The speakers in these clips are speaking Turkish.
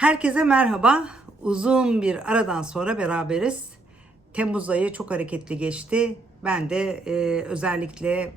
Herkese merhaba. Uzun bir aradan sonra beraberiz. Temmuz ayı çok hareketli geçti. Ben de e, özellikle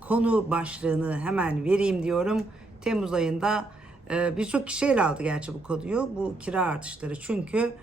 konu başlığını hemen vereyim diyorum. Temmuz ayında e, birçok kişi ele aldı gerçi bu konuyu. Bu kira artışları çünkü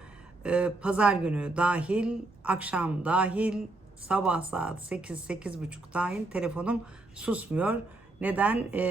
e, pazar günü dahil, akşam dahil, sabah saat 8-8.30 dahil telefonum susmuyor. Neden? E,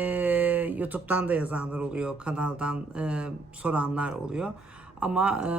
YouTube'dan da yazanlar oluyor, kanaldan e, soranlar oluyor. Ama e,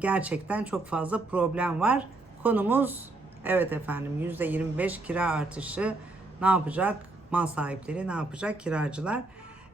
gerçekten çok fazla problem var. Konumuz evet efendim %25 kira artışı ne yapacak? Mal sahipleri ne yapacak? Kiracılar.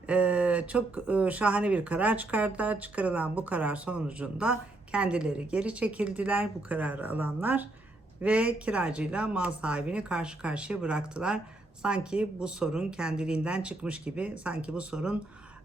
E, çok e, şahane bir karar çıkardılar. Çıkarılan bu karar sonucunda kendileri geri çekildiler bu kararı alanlar ve kiracıyla mal sahibini karşı karşıya bıraktılar. Sanki bu sorun kendiliğinden çıkmış gibi, sanki bu sorun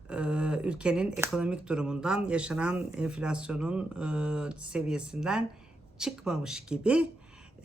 e, ülkenin ekonomik durumundan, yaşanan enflasyonun e, seviyesinden çıkmamış gibi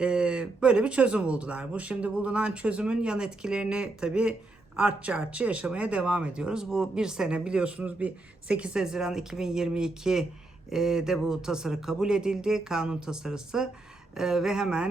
e, böyle bir çözüm buldular. Bu şimdi bulunan çözümün yan etkilerini tabii artçı artçı yaşamaya devam ediyoruz. Bu bir sene biliyorsunuz bir 8 Haziran 2022 e, de bu tasarı kabul edildi. Kanun tasarısı ve hemen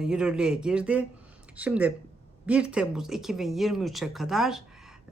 yürürlüğe girdi. Şimdi 1 Temmuz 2023'e kadar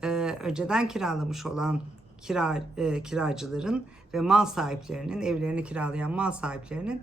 e, önceden kiralamış olan kira e, kiracıların ve mal sahiplerinin evlerini kiralayan mal sahiplerinin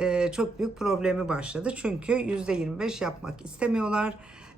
e, çok büyük problemi başladı. Çünkü %25 yapmak istemiyorlar.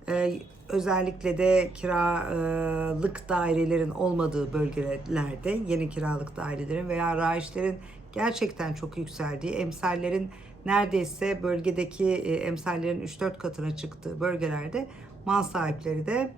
E, özellikle de kiralık dairelerin olmadığı bölgelerde yeni kiralık dairelerin veya raiçlerin gerçekten çok yükseldiği, emsallerin neredeyse bölgedeki e, emsallerin 3-4 katına çıktığı bölgelerde mal sahipleri de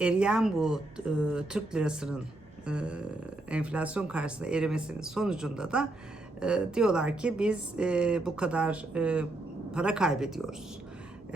eriyen bu e, Türk lirasının e, enflasyon karşısında erimesinin sonucunda da diyorlar ki biz bu kadar para kaybediyoruz.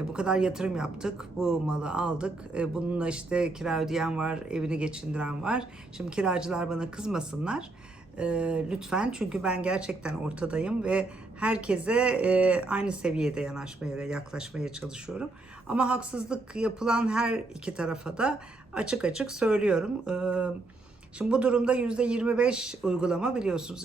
Bu kadar yatırım yaptık, bu malı aldık. Bununla işte kira ödeyen var, evini geçindiren var. Şimdi kiracılar bana kızmasınlar. E, lütfen çünkü ben gerçekten ortadayım ve herkese e, aynı seviyede yanaşmaya ve yaklaşmaya çalışıyorum. Ama haksızlık yapılan her iki tarafa da açık açık söylüyorum. E, Şimdi bu durumda %25 uygulama biliyorsunuz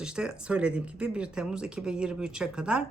işte söylediğim gibi 1 Temmuz 2023'e kadar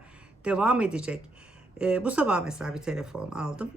devam edecek. E, bu sabah mesela bir telefon aldım.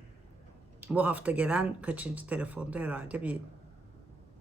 Bu hafta gelen kaçıncı telefonda herhalde bir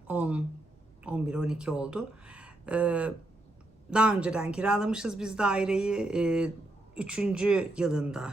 10, 11, 12 oldu. E, daha önceden kiralamışız biz daireyi. E, üçüncü yılında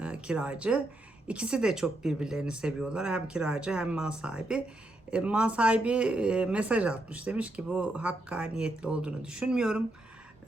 e, kiracı. İkisi de çok birbirlerini seviyorlar. Hem kiracı hem mal sahibi. E, mal sahibi e, mesaj atmış. Demiş ki bu hakkaniyetli olduğunu düşünmüyorum.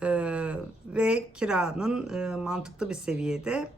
E, ve kiranın mantıklı bir seviyede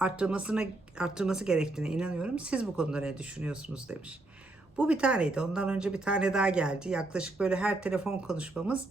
arttırmasına arttırması gerektiğine inanıyorum. Siz bu konuda ne düşünüyorsunuz demiş. Bu bir taneydi. Ondan önce bir tane daha geldi. Yaklaşık böyle her telefon konuşmamız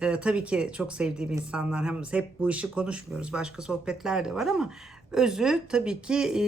e, tabii ki çok sevdiğim insanlar hem hep bu işi konuşmuyoruz. Başka sohbetler de var ama özü tabii ki e,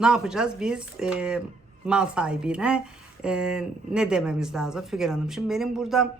ne yapacağız biz e, mal sahibine e, ne dememiz lazım Füger Hanım. Şimdi benim burada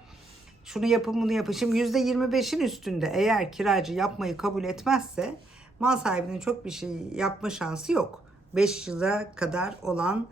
şunu yapın bunu yapın. Şimdi %25'in üstünde eğer kiracı yapmayı kabul etmezse mal sahibinin çok bir şey yapma şansı yok. 5 yıla kadar olan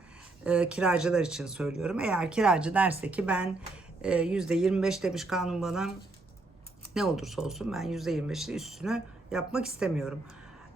e, kiracılar için söylüyorum. Eğer kiracı derse ki ben e, %25 demiş kanun bana ne olursa olsun ben %25'in üstünü yapmak istemiyorum.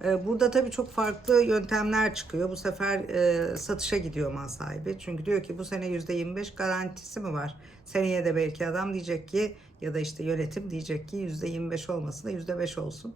E, Burada tabii çok farklı yöntemler çıkıyor. Bu sefer e, satışa gidiyor mal sahibi. Çünkü diyor ki bu sene %25 garantisi mi var? Seneye de belki adam diyecek ki ya da işte yönetim diyecek ki %25 olmasın da %5 olsun.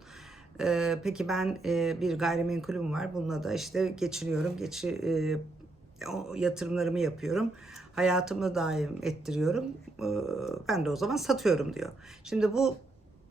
E, Peki ben e, bir gayrimenkulüm var. Bununla da işte geçiniyorum. Geçi, e, o yatırımlarımı yapıyorum. Hayatımı daim ettiriyorum. E, Ben de o zaman satıyorum diyor. Şimdi bu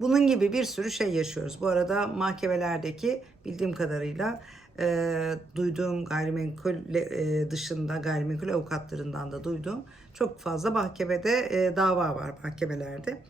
bunun gibi bir sürü şey yaşıyoruz. Bu arada mahkemelerdeki bildiğim kadarıyla e, duyduğum gayrimenkul e, dışında gayrimenkul avukatlarından da duyduğum çok fazla mahkemede e, dava var mahkemelerde.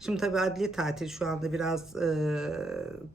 Şimdi tabii adli tatil şu anda biraz e,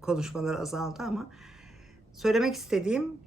konuşmalar azaldı ama söylemek istediğim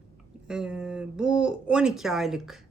bu 12 aylık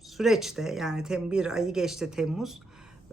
süreçte yani tem bir ayı geçti Temmuz.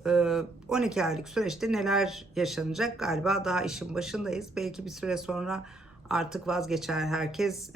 e, 12 aylık süreçte neler yaşanacak galiba daha işin başındayız. Belki bir süre sonra artık vazgeçer herkes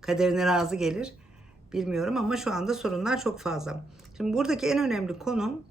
kaderine razı gelir. Bilmiyorum ama şu anda sorunlar çok fazla. Şimdi buradaki en önemli konum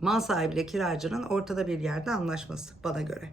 mal sahibiyle kiracının ortada bir yerde anlaşması bana göre.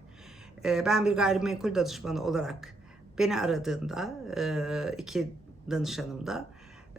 Ben bir gayrimenkul danışmanı olarak beni aradığında iki danışanım da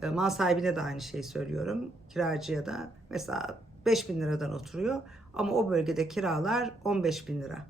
e, mal sahibine de aynı şeyi söylüyorum. Kiracıya da mesela 5 bin liradan oturuyor ama o bölgede kiralar 15 bin lira,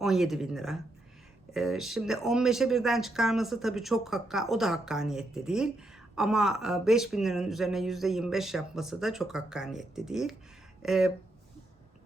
17 bin lira. Şimdi 15'e birden çıkarması tabii çok hakka, o da hakkaniyetli değil. Ama e, 5 bin liranın üzerine %25 yapması da çok hakkaniyetli değil.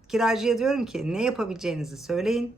Kiracıya diyorum ki ne yapabileceğinizi söyleyin.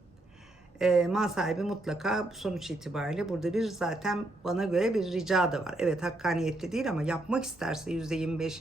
E, mal sahibi mutlaka sonuç itibariyle burada bir zaten bana göre bir rica da var. Evet hakkaniyetli değil ama yapmak isterse %25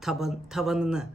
taban, tavanını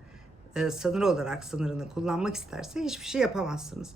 e, sınır olarak sınırını kullanmak isterse hiçbir şey yapamazsınız.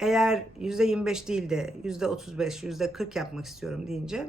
Eğer %25 değil de %35, %40 yapmak istiyorum deyince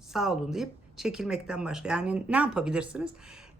sağ olun deyip çekilmekten başka. Yani ne yapabilirsiniz?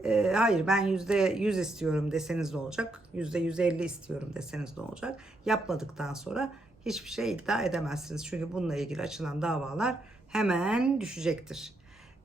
Ee, hayır ben yüzde yüz istiyorum deseniz ne olacak? Yüzde yüz elli istiyorum deseniz ne olacak? Yapmadıktan sonra hiçbir şey iddia edemezsiniz. Çünkü bununla ilgili açılan davalar hemen düşecektir.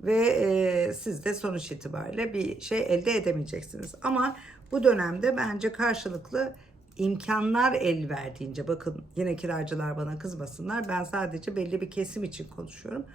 Ve e, siz de sonuç itibariyle bir şey elde edemeyeceksiniz. Ama bu dönemde bence karşılıklı imkanlar el verdiğince bakın yine kiracılar bana kızmasınlar. Ben sadece belli bir kesim için konuşuyorum.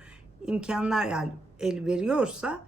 İmkanlar yani el veriyorsa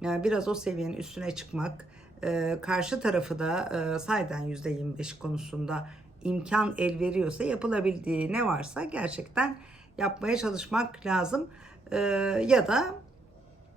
yani biraz o seviyenin üstüne çıkmak, e, karşı tarafı da e, sahiden %25 konusunda imkan el veriyorsa yapılabildiği ne varsa gerçekten yapmaya çalışmak lazım. E, ya da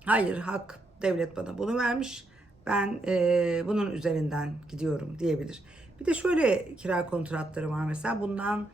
hayır hak devlet bana bunu vermiş ben e, bunun üzerinden gidiyorum diyebilir. Bir de şöyle kira kontratları var mesela bundan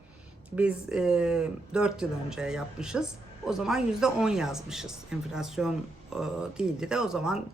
biz e, 4 yıl önce yapmışız. O zaman %10 yazmışız. Enflasyon e, değildi de o zaman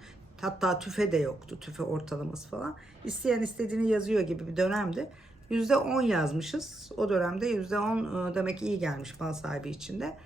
hatta tüfe de yoktu. Tüfe ortalaması falan. İsteyen istediğini yazıyor gibi bir dönemdi. %10 yazmışız. O dönemde %10 e, demek iyi gelmiş mal sahibi içinde.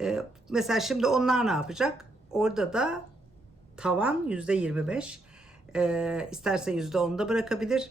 E, mesela şimdi onlar ne yapacak? Orada da tavan %25. E, isterse %10'da bırakabilir.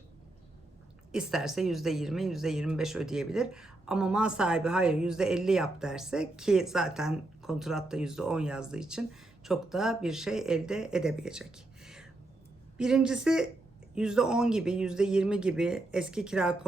İsterse %20, %25 ödeyebilir. Ama mal sahibi hayır %50 yap derse ki zaten kontratta %10 yazdığı için çok da bir şey elde edemeyecek. Birincisi %10 gibi, %20 gibi eski kira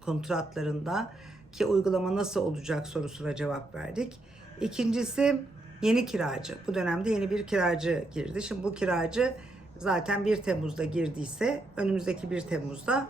kontratlarında ki uygulama nasıl olacak sorusuna cevap verdik. İkincisi yeni kiracı. Bu dönemde yeni bir kiracı girdi. Şimdi bu kiracı zaten 1 Temmuz'da girdiyse önümüzdeki 1 Temmuz'da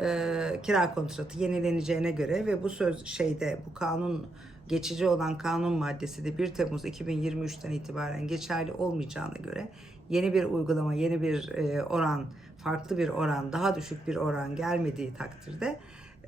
e, kira kontratı yenileneceğine göre ve bu söz şeyde bu kanun geçici olan kanun maddesi de 1 Temmuz 2023'ten itibaren geçerli olmayacağına göre yeni bir uygulama, yeni bir e, oran, farklı bir oran, daha düşük bir oran gelmediği takdirde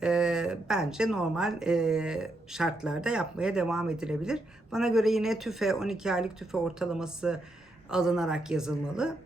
e, bence normal e, şartlarda yapmaya devam edilebilir. Bana göre yine tüfe 12 aylık tüfe ortalaması alınarak yazılmalı.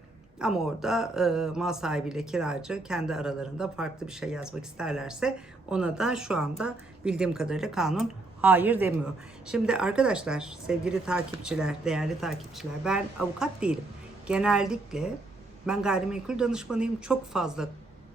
Ama orada e, mal sahibiyle kiracı kendi aralarında farklı bir şey yazmak isterlerse ona da şu anda bildiğim kadarıyla kanun hayır demiyor. Şimdi arkadaşlar, sevgili takipçiler, değerli takipçiler ben avukat değilim. Genellikle ben gayrimenkul danışmanıyım. Çok fazla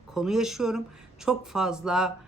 konu yaşıyorum. Çok fazla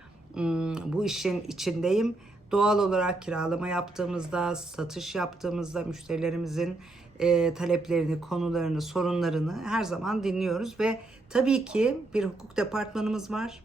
bu işin içindeyim. Doğal olarak kiralama yaptığımızda, satış yaptığımızda müşterilerimizin e, taleplerini, konularını, sorunlarını her zaman dinliyoruz ve tabii ki bir hukuk departmanımız var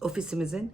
ofisimizin.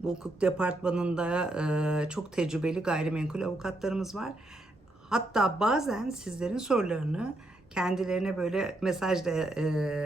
Bu hukuk departmanında e, çok tecrübeli gayrimenkul avukatlarımız var. Hatta bazen sizlerin sorularını kendilerine böyle mesajla e,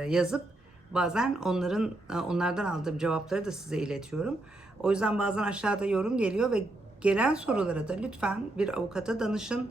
yazıp bazen onların e, onlardan aldığım cevapları da size iletiyorum. O yüzden bazen aşağıda yorum geliyor ve gelen sorulara da lütfen bir avukata danışın.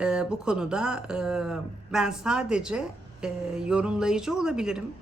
E, bu konuda e, ben sadece e, yorumlayıcı olabilirim.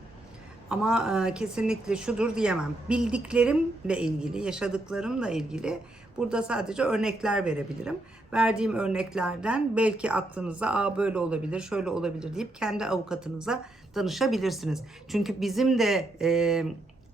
Ama e, kesinlikle şudur diyemem. Bildiklerimle ilgili, yaşadıklarımla ilgili burada sadece örnekler verebilirim. Verdiğim örneklerden belki aklınıza Aa, böyle olabilir, şöyle olabilir deyip kendi avukatınıza danışabilirsiniz. Çünkü bizim de e,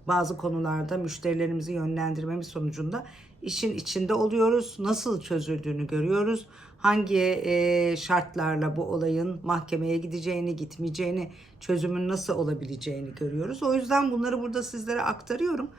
bazı konularda müşterilerimizi yönlendirmemiz sonucunda işin içinde oluyoruz. Nasıl çözüldüğünü görüyoruz. Hangi e, şartlarla bu olayın mahkemeye gideceğini, gitmeyeceğini, çözümün nasıl olabileceğini görüyoruz. O yüzden bunları burada sizlere aktarıyorum.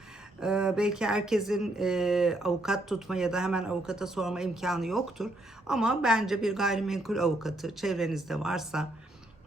E, belki herkesin e, avukat tutma ya da hemen avukata sorma imkanı yoktur. Ama bence bir gayrimenkul avukatı çevrenizde varsa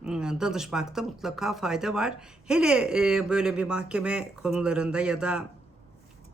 ım, danışmakta mutlaka fayda var. Hele e, böyle bir mahkeme konularında ya da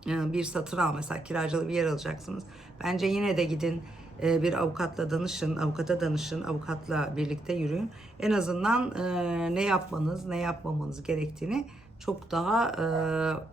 e, bir satın al mesela kiracılı bir yer alacaksınız. Bence yine de gidin e, bir avukatla danışın, avukata danışın, avukatla birlikte yürüyün. En azından e, ne yapmanız, ne yapmamanız gerektiğini çok daha e,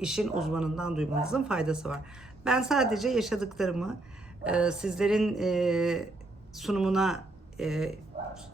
işin uzmanından duymanızın faydası var. Ben sadece yaşadıklarımı e, sizlerin e, sunumuna e,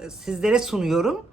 sizlere sunuyorum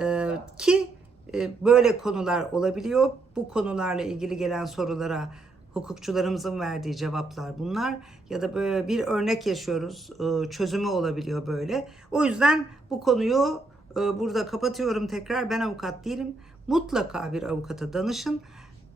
E, ki e, böyle konular olabiliyor. Bu konularla ilgili gelen sorulara hukukçularımızın verdiği cevaplar bunlar ya da böyle bir örnek yaşıyoruz çözümü olabiliyor böyle. O yüzden bu konuyu burada kapatıyorum tekrar. Ben avukat değilim. Mutlaka bir avukata danışın.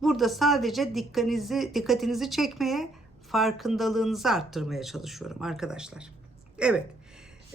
Burada sadece dikkatinizi dikkatinizi çekmeye, farkındalığınızı arttırmaya çalışıyorum arkadaşlar. Evet.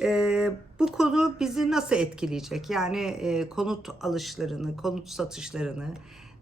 Ee, bu konu bizi nasıl etkileyecek? Yani e, konut alışlarını, konut satışlarını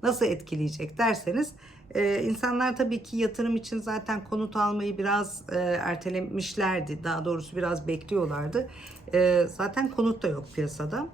nasıl etkileyecek derseniz e, insanlar tabii ki yatırım için zaten konut almayı biraz e, ertelemişlerdi. Daha doğrusu biraz bekliyorlardı. E, zaten konut da yok piyasada.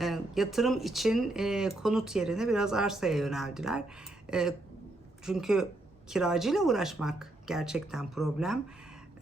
E, yatırım için e, konut yerine biraz arsaya yöneldiler. E, çünkü kiracıyla uğraşmak gerçekten problem.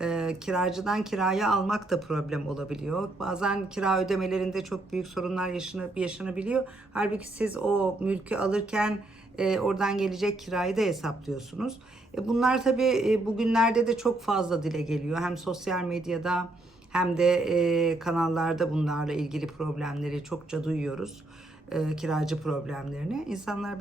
E, kiracıdan kiraya almak da problem olabiliyor. Bazen kira ödemelerinde çok büyük sorunlar yaşanabiliyor. Halbuki siz o mülkü alırken e, oradan gelecek kirayı da hesaplıyorsunuz. E, bunlar tabii e, bugünlerde de çok fazla dile geliyor. Hem sosyal medyada hem de e, kanallarda bunlarla ilgili problemleri çokça duyuyoruz. E, kiracı problemlerini. İnsanlar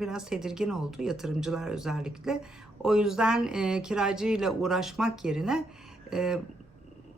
biraz tedirgin oldu, yatırımcılar özellikle. O yüzden e, kiracıyla uğraşmak yerine e,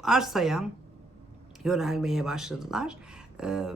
arsaya yönelmeye başladılar. E,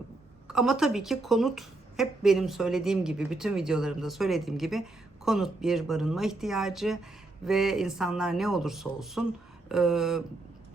ama tabii ki konut hep benim söylediğim gibi, bütün videolarımda söylediğim gibi konut bir barınma ihtiyacı ve insanlar ne olursa olsun e,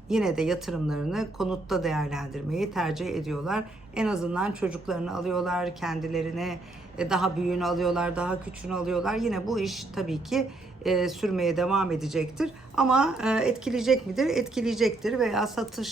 yine de yatırımlarını konutta değerlendirmeyi tercih ediyorlar. En azından çocuklarını alıyorlar, kendilerine e, daha büyüğünü alıyorlar, daha küçüğünü alıyorlar. Yine bu iş tabii ki e, sürmeye devam edecektir. Ama e, etkileyecek midir? Etkileyecektir veya satış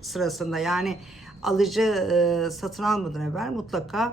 sırasında yani alıcı e, satın almadan evvel mutlaka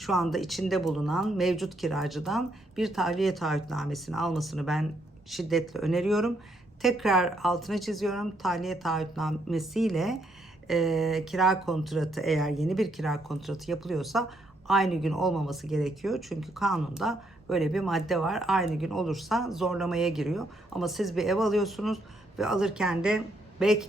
şu anda içinde bulunan mevcut kiracıdan bir tahliye taahhütnamesini almasını ben şiddetle öneriyorum. Tekrar altına çiziyorum. Tahliye taahhütnamesiyle e, kira kontratı eğer yeni bir kira kontratı yapılıyorsa aynı gün olmaması gerekiyor. Çünkü kanunda böyle bir madde var. Aynı gün olursa zorlamaya giriyor. Ama siz bir ev alıyorsunuz ve alırken de belki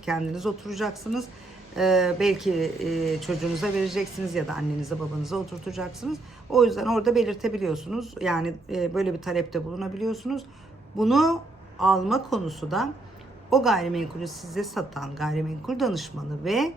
kendiniz oturacaksınız. Ee, belki e, çocuğunuza vereceksiniz ya da annenize babanıza oturtacaksınız. O yüzden orada belirtebiliyorsunuz. Yani e, böyle bir talepte bulunabiliyorsunuz. Bunu alma konusu da o gayrimenkulü size satan gayrimenkul danışmanı ve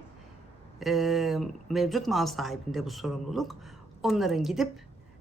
e, mevcut mal sahibinde bu sorumluluk. Onların gidip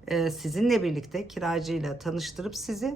e, sizinle birlikte kiracıyla tanıştırıp sizi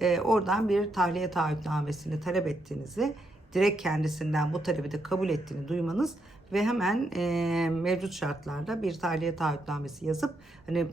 e, oradan bir tahliye taahhütnamesini talep ettiğinizi direkt kendisinden bu talebi de kabul ettiğini duymanız ve hemen e, mevcut şartlarda bir tahliye taahhütnamesi yazıp hani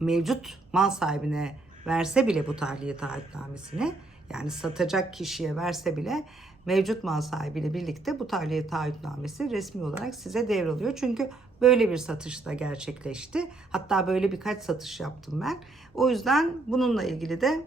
mevcut mal sahibine verse bile bu tahliye taahhütnamesini yani satacak kişiye verse bile mevcut mal sahibiyle birlikte bu tahliye taahhütnamesi resmi olarak size devralıyor. Çünkü böyle bir satış da gerçekleşti. Hatta böyle birkaç satış yaptım ben. O yüzden bununla ilgili de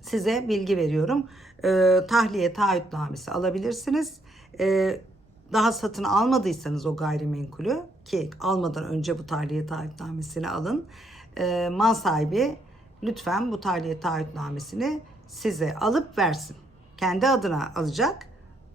size bilgi veriyorum. Ee, tahliye taahhütnamesi alabilirsiniz. Ee, daha satın almadıysanız o gayrimenkulü ki almadan önce bu tahliye taahhütnamesini alın. Ee, mal sahibi lütfen bu tahliye taahhütnamesini size alıp versin. Kendi adına alacak.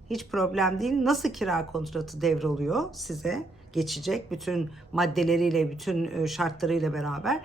Hiç problem değil. Nasıl kira kontratı devroluyor size? Geçecek bütün maddeleriyle, bütün e, şartlarıyla beraber.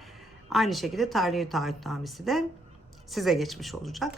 Aynı şekilde tahliye taahhütnamesi de size geçmiş olacak.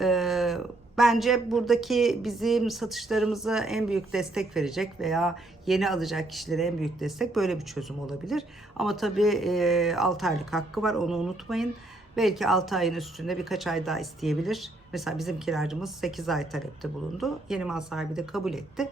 Ee, bence buradaki bizim satışlarımıza en büyük destek verecek veya yeni alacak kişilere en büyük destek böyle bir çözüm olabilir. Ama tabii e, 6 aylık hakkı var onu unutmayın. Belki 6 ayın üstünde birkaç ay daha isteyebilir. Mesela bizim kiracımız 8 ay talepte bulundu. Yeni mal sahibi de kabul etti.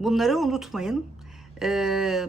Bunları unutmayın. Ee,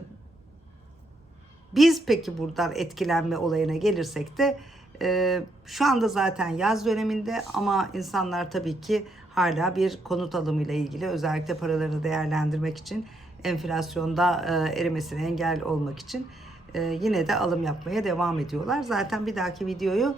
biz peki buradan etkilenme olayına gelirsek de e, şu anda zaten yaz döneminde ama insanlar tabii ki hala bir konut alımıyla ilgili özellikle paralarını değerlendirmek için enflasyonda e, erimesine engel olmak için e, yine de alım yapmaya devam ediyorlar. Zaten bir dahaki videoyu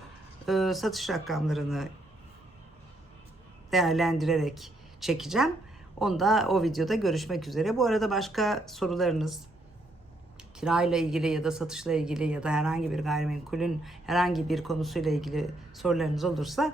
e, satış rakamlarını değerlendirerek çekeceğim. Onu da o videoda görüşmek üzere. Bu arada başka sorularınız, kirayla ilgili ya da satışla ilgili ya da herhangi bir gayrimenkulün herhangi bir konusuyla ilgili sorularınız olursa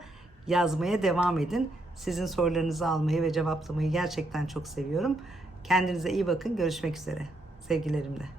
yazmaya devam edin. Sizin sorularınızı almayı ve cevaplamayı gerçekten çok seviyorum. Kendinize iyi bakın. Görüşmek üzere. Sevgilerimle.